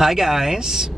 Hi guys.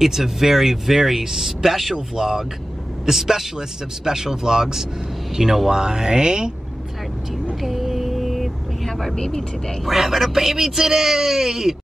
It's a very, very special vlog. The specialist of special vlogs. Do you know why? It's our due date. We have our baby today. We're having a baby today!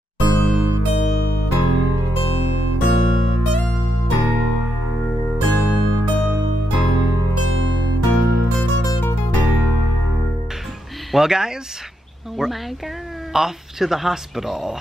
Well guys, Oh We're- my god. off to the hospital.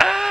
Ah!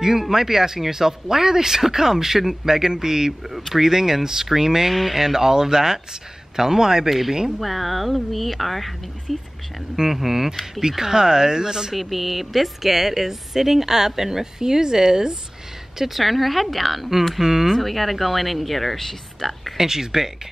You might be asking yourself, why are they so calm? Shouldn't Megan be breathing and screaming and all of that? Tell them why, baby. Well, we are having a C-section. Mm-hmm. Because, little baby Biscuit is sitting up and refuses to turn her head down. mm-hmm. So we gotta go in and get her. She's stuck. and she's big.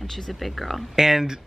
And she's a big girl. And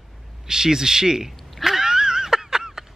she's a she.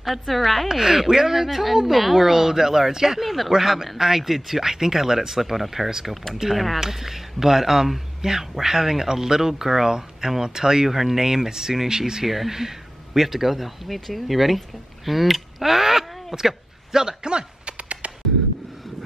That's right. We, haven't, told the world at large. Yeah, I've made little we're having. comments. I did too. I think I let it slip on a Periscope one time. Yeah, that's okay. But um, yeah, we're having a little girl, and we'll tell you her name as soon as she's here. we have to go though. We do. You ready? Mm. Ah, let's go, Zelda. Come on.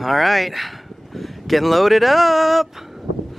All right, getting loaded up.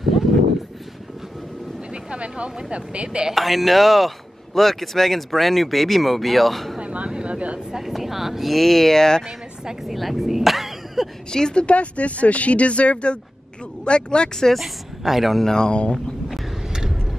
We be coming home with a baby. I know. Look, it's Megan's brand new baby mobile. My mommy mobile. It's sexy, huh? Yeah. Her name is Sexy Lexi. She's the bestest, so she deserved a Le- Lexus. I don't know.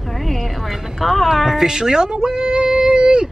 Alright, we're in the car. Officially on the way.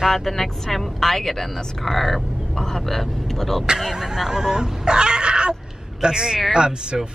God, the next time I get in this car, I'll have a little beam in that little. Ah! That's. Carrier. I'm so.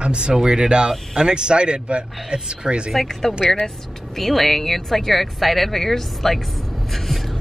I'm so weirded out. I'm excited, but it's crazy. It's like the weirdest feeling. It's like you're excited, but you're just like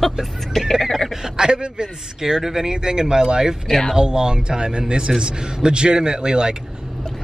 so scared. I haven't been scared of anything in my life in a long time, and this is legitimately like,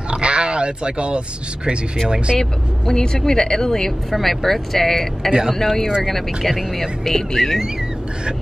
ah, it's like all just crazy feelings. Babe, when you took me to Italy for my birthday, I didn't Yeah. know you were gonna be getting me a baby.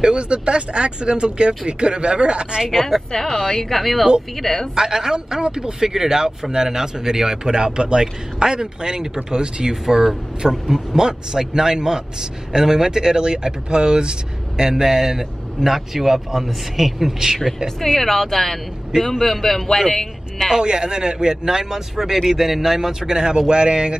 It was the best accidental gift we could have ever asked I for. guess so. You got me a little Well, fetus. I, I don't I don't know if people figured it out from that announcement video I put out, but like I have been planning to propose to you for for months, like nine months, and then we went to Italy. I proposed, and then knocked you up on the same trip. Just gonna get it all done. Boom, boom, boom. Wedding next. Oh yeah, and then uh, we had nine months for a baby. Then in nine months we're gonna have a wedding.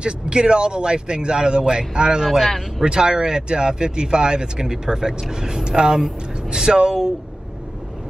Just get it all the life things out of the way, out of the All way. done. Retire at uh, 55. It's gonna be perfect. Um, so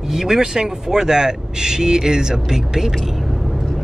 we were saying before that she is a big baby.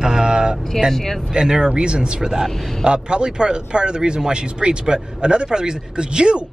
Uh, Yeah, and, she is. and there are reasons for that. Uh, probably part part of the reason why she's breached, but another part of the reason because you,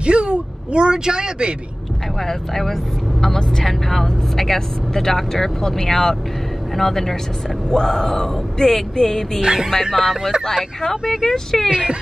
you were a giant baby. I was. I was almost 10 pounds. I guess the doctor pulled me out and all the nurses said, whoa, big baby. My mom was like, how big is she?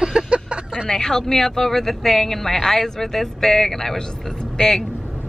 And they held me up over the thing and my eyes were this big and I was just this big,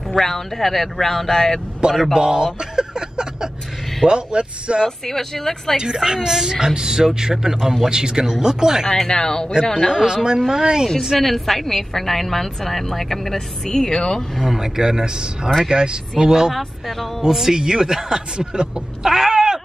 round-headed, round-eyed Butterball. well, let's. Uh, We'll see what she looks like Dude, soon. I'm, s- I'm so tripping on what she's gonna look like. I know. We That don't blows know. my mind. She's been inside me for nine months and I'm like, I'm gonna see you. oh my goodness. All right, guys. See well, you we'll at the hospital. we'll see you at the hospital. Ah!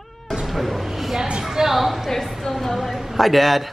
Yeah, still. There's still no way. Hi, Dad.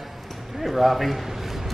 Hey, Robbie.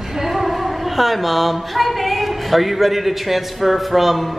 Hi, Mom. Hi, babe. Are you ready to transfer from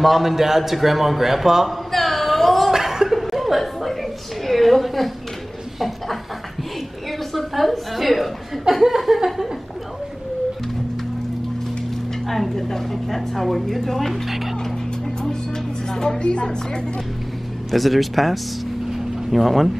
Mom and Dad to Grandma and Grandpa? I'm good, Dr. Katz. How are you doing? Visitors pass. You want one?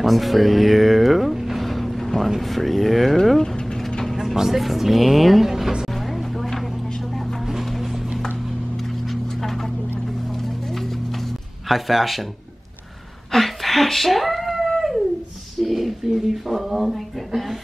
One for you. One for you. One for me. Go ahead and initial that line. High fashion. High fashion. She beautiful. Oh my goodness.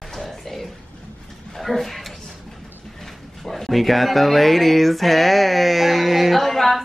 We got the ladies. Hey.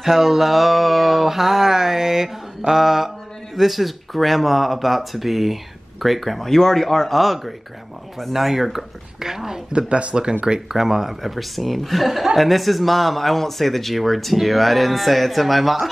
Hello. Hi. Uh, this is grandma about to be great grandma. You already are a great grandma, but now you're, you're the best looking great grandma I've ever seen. and this is mom. I won't say the G word to you. I didn't say it to my mom.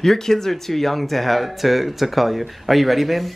Your kids are too young to have to, to call you. Are you ready, babe?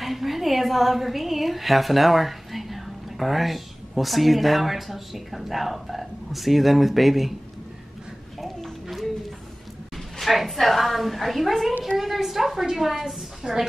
I'm ready as I'll ever be. Half an hour. I know. oh All right. We'll see you an then. hour till she comes out, but We'll see you then with baby. Okay. All right, so um, are you guys gonna carry their stuff, or do you want us to like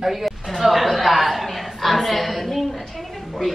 Are you gonna help with that acid? lean a tiny bit forward.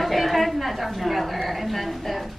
Okay, you guys met Dr. Geller. I met the,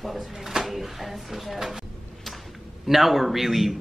what was her name, the anesthesia. Now we're really,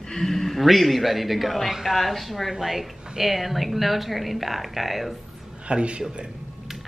really ready to go. Oh my gosh, we're like in, like no turning back, guys. How do you feel, babe?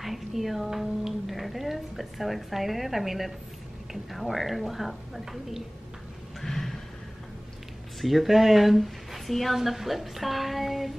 I feel nervous, but so excited. I mean, it's like an hour. We'll have a baby. See you then. See you on the flip side.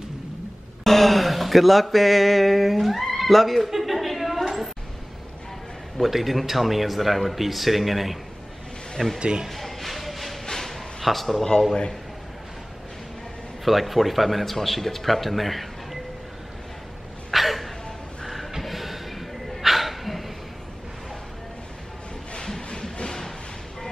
Good luck, babe. Love you. What they didn't tell me is that I would be sitting in a empty hospital hallway for like 45 minutes while she gets prepped in there.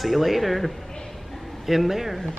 See you later. In there.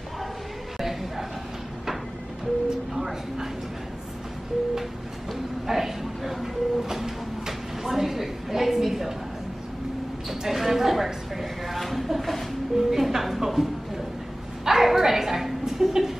Alright, we're ready, sorry.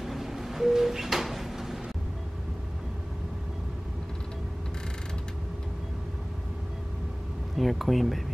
You're a queen, baby.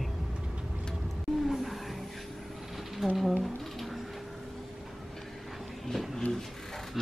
Mm-hmm.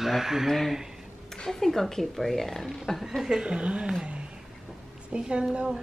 I think I'll keep her, yeah. Say hello.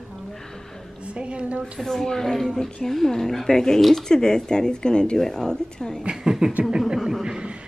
Say hello to the world. the camera. You better get used to this. Daddy's gonna do it all the time.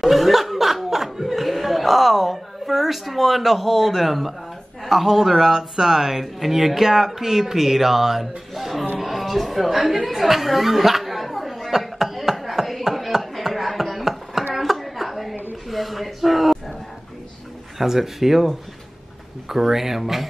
Oh, first one to hold him. I hold her outside, and you got pee peed on. I'm gonna go real quick grab some more beads. That way we can maybe kind of wrap them around her. That way maybe she doesn't get stressed. So happy How's it feel, Grandma?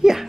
yeah.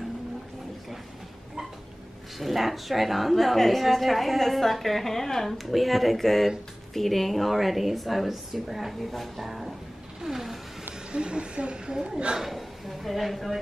She latched right on Look though. at We she's had, trying to a suck her hand. good, we had a good feeding already, so I was super happy about that.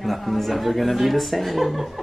Nothing's ever gonna be the same.